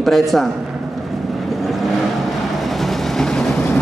Impreza.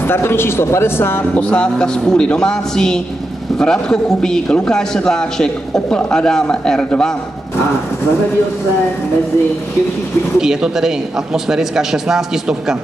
Startovní číslo 50, posádka z půdy domácí, Vratko Kubík, Lukáš Sedláček, Opel Adam R2. A zařadil se mezi širší špičku. Je to tedy atmosférická 16 stovka.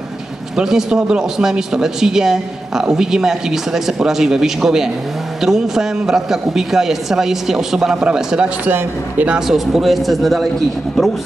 V Plzni z toho bylo 8. místo ve třídě a uvidíme, jaký výsledek se podaří ve Výškově. Trumfem Vratka Kubíka je zcela jistě osoba na pravé sedačce. Jedná se o spolujezdce z nedalekých Prus.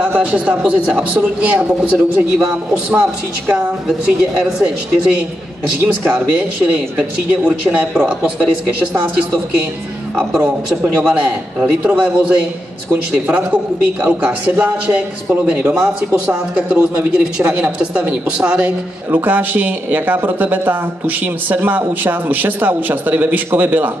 Šestá pozice absolutně a pokud se dobře dívám, osmá příčka ve třídě RC4 římská 2, čili ve třídě určené pro atmosférické 16 stovky a pro přeplňované litrové vozy skončili Vratko Kubík a Lukáš Sedláček z poloviny domácí posádka, kterou jsme viděli včera i na představení posádek. Lukáši, jaká pro tebe ta, tuším, sedmá účast, nebo šestá účast tady ve Výškově byla?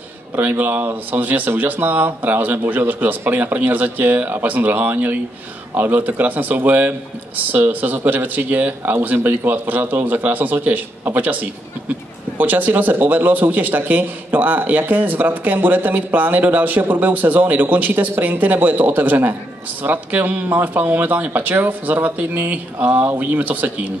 Pro mě byla samozřejmě se úžasná, ráno jsme bohužel trošku zaspali na první rzetě a pak jsme doháněli, ale byly to krásné souboje s, se soupeři ve třídě a musím poděkovat pořadatelům za krásnou soutěž a počasí. Počasí to se povedlo, soutěž taky. No a jaké s Vratkem budete mít plány do dalšího průběhu sezóny? Dokončíte sprinty nebo je to otevřené? S Vratkem máme v plánu momentálně Pačejov za dva týdny a uvidíme, co v Setín.